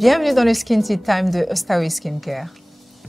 Bienvenue dans le Skin Tea Time de Ostawi Skincare.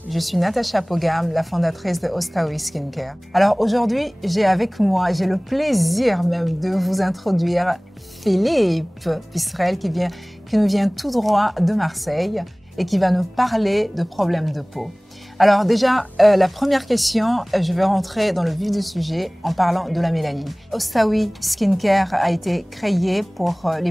Je suis Natacha Pogam, la fondatrice de Ostawi Skincare. Alors aujourd'hui, j'ai avec moi, j'ai le plaisir même de vous introduire Philippe Pisserel qui, vient, qui nous vient tout droit de Marseille et qui va nous parler de problèmes de peau. Alors déjà, euh, la première question, euh, je vais rentrer dans le vif du sujet en parlant de la mélanine. Ostawi Skincare a été créé pour euh, les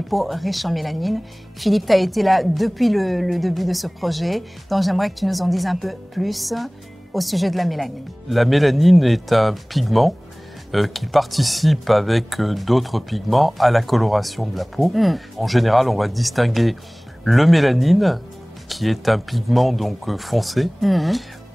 peaux riches en mélanine. Philippe, tu as été là depuis le, début de ce projet, donc j'aimerais que tu nous en dises un peu plus au sujet de la mélanine. La mélanine est un pigment qui participe avec d'autres pigments à la coloration de la peau. Hmm. En général, on va distinguer le mélanine, qui est un pigment donc foncé, hmm.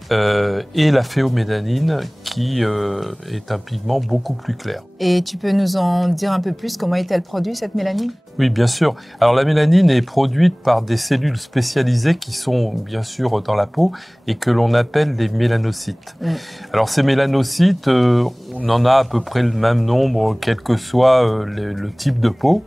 Euh, et la phéomélanine qui euh, est un pigment beaucoup plus clair. Et tu peux nous en dire un peu plus? Comment est-elle produite cette mélanine? Oui, bien sûr. Alors la mélanine est produite par des cellules spécialisées qui sont bien sûr dans la peau et que l'on appelle les mélanocytes. Mm. Alors ces mélanocytes, euh, on en a à peu près le même nombre quel que soit le type de peau.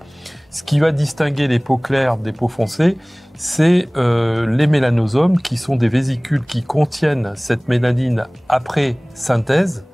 Ce qui va distinguer les peaux claires des peaux foncées, c'est euh, les mélanosomes qui sont des vésicules qui contiennent cette mélanine après synthèse.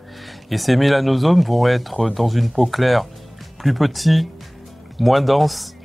Et ces mélanosomes vont être dans une peau claire plus petits, moins dense,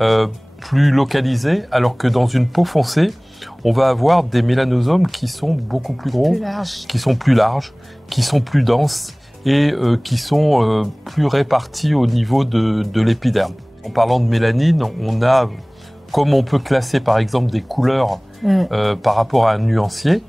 euh, plus localisés, alors que dans une peau foncée, on va avoir des mélanosomes qui sont beaucoup plus gros, qui sont plus larges, qui sont plus denses et euh, qui sont plus répartis au niveau de l'épiderme. En parlant de mélanine, on a, comme on peut classer par exemple des couleurs mm. euh, par rapport à un nuancier,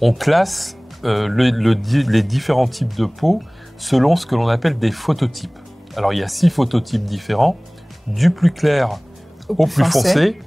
on classe euh, les différents types de peau selon ce que l'on appelle des phototypes. Alors il y a six phototypes différents, du plus clair au, plus foncé.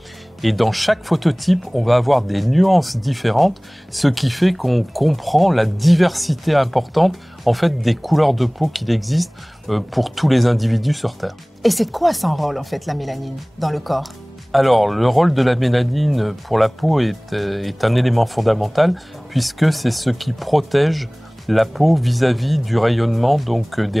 Et dans chaque phototype, on va avoir des nuances différentes, ce qui fait qu'on comprend la diversité importante en fait des couleurs de peau qu'il existe euh, pour tous les individus sur Terre. Et c'est quoi son rôle, en fait, la mélanine dans le corps? Alors, le rôle de la mélanine pour la peau est, euh, un élément fondamental puisque c'est ce qui protège la peau vis-à-vis du rayonnement, donc euh, des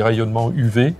rayonnements UV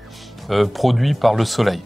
euh, produits par le soleil.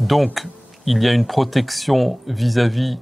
Donc, il y a une protection vis-à-vis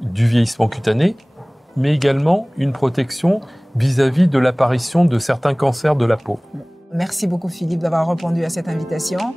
du vieillissement cutané, mais également une protection vis à -vis de l'apparition de certains cancers de la peau. Merci beaucoup Philippe d'avoir répondu à cette invitation.